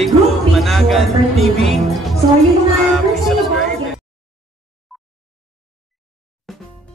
Picture Managan TV. So, yung mga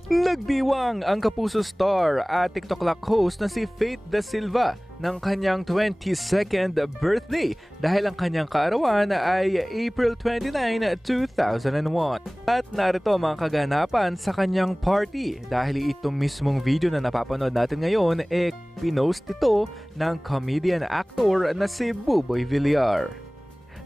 Nagdiwang ang Kapuso star at TikTok host na si Faith Da Silva ng kanyang 22nd birthday dahil ang kanyang kaarawan ay April 29, 2001. At narito mga kaganapan sa kanyang party dahil itong mismong video na napapanood natin ngayon eh pinost ito ng comedian actor na si Buboy Villar.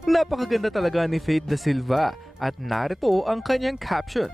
Napakaganda talaga ni Faith Da Silva at narito ang kanyang caption.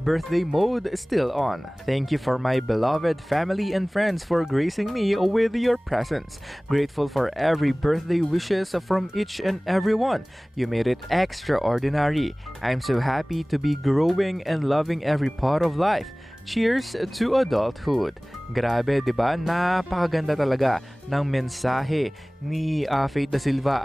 Birthday mode still on. Thank you for my beloved family and friends for gracing me with your presence. Grateful for every birthday wishes from each and every one. You made it extraordinary. I'm so happy to be growing and loving every part of life. Cheers to adulthood. Grabe, 'di ba? Napakaganda talaga ng mensahe ni uh, Faith Da Silva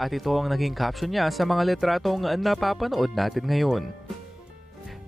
at ito ang naging caption niya sa mga litratong napapanood natin ngayon.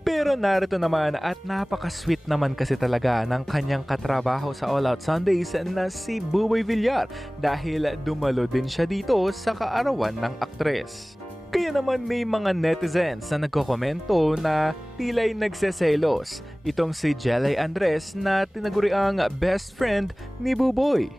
Pero narito naman at napaka-sweet naman kasi talaga ng kanyang katrabaho sa All Out Sundays na si Buboy Villar dahil dumalo din siya dito sa kaarawan ng aktres. Kaya naman may mga netizens na nagkokomento na tila'y nagseselos itong si Jelay Andres na tinaguri ang best friend ni Buboy.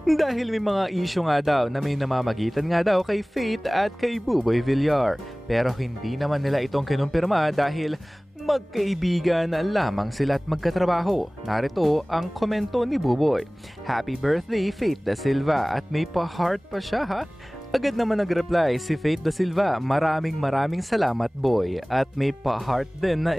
Dahil may mga issue nga daw na may namamagitan nga daw kay Faith at kay Buboy Villar. Pero hindi naman nila itong kinumpirma dahil magkaibigan lamang sila at magkatrabaho. Narito ang komento ni Buboy. Happy birthday Faith Da Silva at may pa-heart pa siya ha. Agad naman nag-reply si Faith Da Silva, maraming maraming salamat boy at may pa-heart din na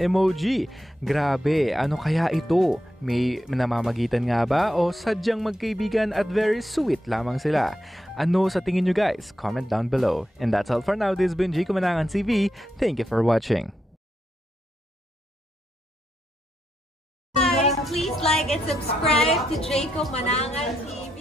emoji. Grabe, ano kaya ito? May namamagitan nga ba o sadyang magkaibigan at very sweet lamang sila? Ano sa tingin nyo guys? Comment down below. And that's all for now. This has been G Kumanangan TV. Thank you for watching. Guys, please like and subscribe to Jacob Manangan TV.